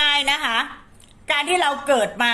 ง่าย ๆนะคะ การที่เราเกิดมา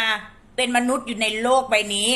เป็นมนุษย์อยู่ในโลกใบนี้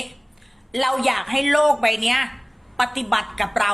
เราอยากให้โลกใบนี้ปฏิบัติกับเรา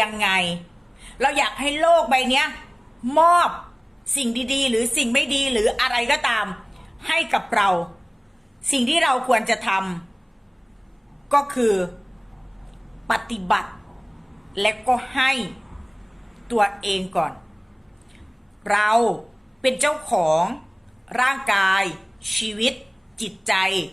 ยังไง เราอยากให้โลกใบนี้มอบสิ่งดีๆ หรือสิ่งไม่ดีหรืออะไรก็ตาม ให้กับเรา สิ่งที่เราควรจะทำก็คือปฏิบัติและก็ให้ตัวเองก่อน เราเป็นเจ้าของ ร่างกาย ชีวิต จิตใจ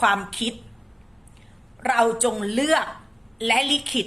ความคิด เราจงเลือกและลิขิต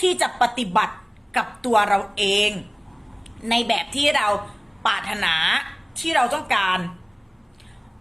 ที่จะปฏิบัติกับตัวเราเอง ในแบบที่เราปรารถนาที่เราต้องการ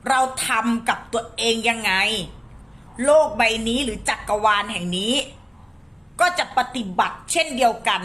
เราทำกับตัวเองยังไง โลกใบนี้หรือจักรวาลแห่งนี้ ก็จะปฏิบัติเช่นเดียวกัน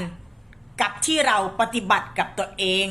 กับที่เราปฏิบัติกับตัวเอง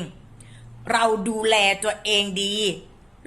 เราดูแลตัวเองดี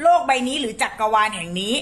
โลกใบนี้หรือจักรวาลแห่งนี้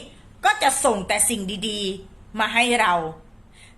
ก็จะส่งแต่สิ่งดีๆ มาให้เรา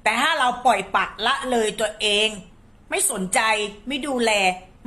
แต่ถ้าเราปล่อยปละละเลยตัวเอง ไม่สนใจไม่ดูแล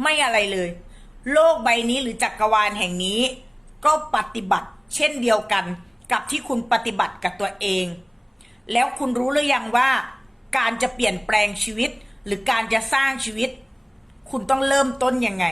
ไม่อะไรเลย โลกใบนี้หรือจักรวาลแห่งนี้ ก็ปฏิบัติเช่นเดียวกันกับที่คุณปฏิบัติกับตัวเอง แล้วคุณรู้หรือยังว่า การจะเปลี่ยนแปลงชีวิตหรือการจะสร้างชีวิต คุณต้องเริ่มต้นยังไง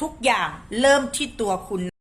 ทุกอย่างเริ่มที่ตัวคุณ